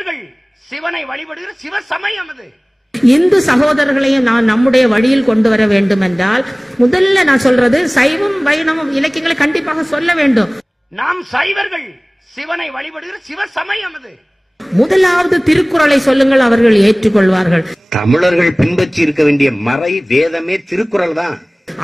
சைவர்கள் சிவனை வழிபடுகிற சிவ சமயம் அது. இந்து சகோதரர்களையும் நான் நம்முடைய வழியில் கொண்டு வர வேண்டும் என்றால் முதல்ல நான் சொல்றது சைவம் வைணவம் இலக்கியங்களை கண்டிப்பாக சொல்ல வேண்டும். நாம் சைவர்கள் சிவனை வழிபடுகிற சிவ சமயம் அது. முதலாவது திருக்குறளை சொல்லுங்கள் அவர்கள் ஏற்றுக்கொள்வார்கள். தமிழர்கள் பின்பற்றி இருக்க வேண்டிய மறை வேதமே திருக்குறள் தான்.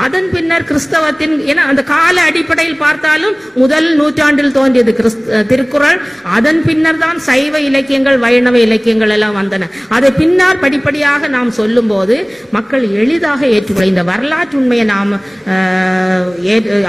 அதன் பின்னர் கிறிஸ்தவத்தின் ஏன்னா அந்த கால அடிப்படையில் பார்த்தாலும் முதல் நூற்றாண்டில் தோன்றியது திருக்குறள். அதன் பின்னர் தான் சைவ இலக்கியங்கள் வைணவ இலக்கியங்கள் எல்லாம் வந்தன. அதை பின்னர் படிப்படியாக நாம் சொல்லும் போது மக்கள் எளிதாக ஏற்றுக்கொள்ள இந்த வரலாற்று உண்மையை நாம்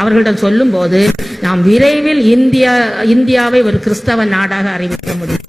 அவர்களிடம் சொல்லும் போது நாம் விரைவில் இந்தியா இந்தியாவை ஒரு கிறிஸ்தவ நாடாக அறிவிக்க முடியும்.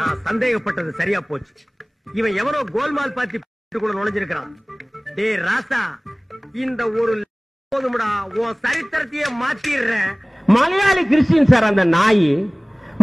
நான் சந்தேகப்பட்டது சரியா போச்சு. இவன் எவனோ கோல்மால் பார்த்து நுழைஞ்சிருக்கிறான். டேய் ராசா இந்த ஒரு போதும்டா உன் சரித்திரத்தையே மாத்திடுறேன். மலையாளி கிறிஸ்டின் சார் அந்த நாய்.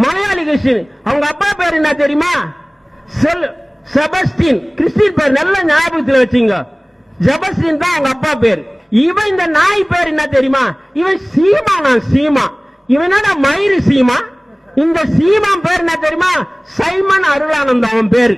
மலையாளி கிறிஸ்டின் அவங்க அப்பா பேர் என்ன தெரியுமா? செல் செபஸ்டின். கிறிஸ்டின் பேர் நல்ல ஞாபகத்துல வச்சுங்க. ஜெபஸ்டின் தான் அவங்க அப்பா பேர். இவன் இந்த நாய் பேர் என்ன தெரியுமா? இவன் சீமா நான் சீமா. இவன் என்னடா மயிறு சீமா? இந்த சீமா பேர் என்ன தெரியுமா? சைமன் அருளானந்தம் அவன் பேரு.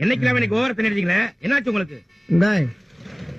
என்னைக்கு இன்னைக்கு ஓவரத்தை நினைச்சீங்களே என்னாச்சு உங்களுக்கு?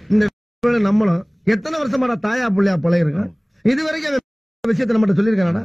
இந்த நம்மளும் எத்தனை வருஷமாடா தாயா புள்ளையா பழகிருக்கோம் இது வரைக்கும் விஷயத்தை நம்மகிட்ட சொல்லியிருக்கானடா?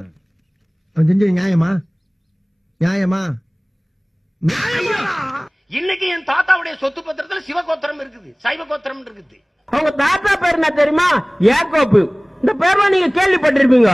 அவன் செஞ்சது நியாயமா? நியாயமா? இன்னைக்கு என் தாத்தாவுடைய சொத்து பத்திரத்துல சிவகோத்திரம் இருக்குது சைவ கோத்திரம் இருக்குது. அவங்க தாத்தா பேர் என்ன தெரியுமா? யாக்கோப்பு. இந்த பேர்லாம் நீங்க கேள்விப்பட்டிருப்பீங்க.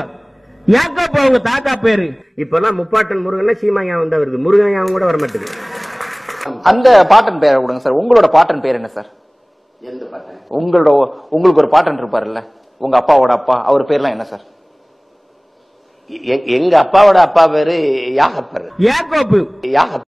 யாக்கோப்பு அவங்க தாத்தா பேரு. இப்பெல்லாம் முப்பாட்டன் முருகன் சீமாயா வந்தா வருது. முருகன் கூட வர மாட்டேங்குது அந்த பாட்டன் பேரை கொடுங்க சார். உங்களோட பாட்டன் பேர் என்ன சார்? எந்த பாட்டேன்? உங்களோட உங்களுக்கு ஒரு பாட்டன் இருப்பாருல்ல உங்க அப்பாவோட அப்பா அவர் பேர்லாம் என்ன சார்? எங்க அப்பாவோட அப்பா பேரு யாகப்பர். யாக்கோப்பு யாக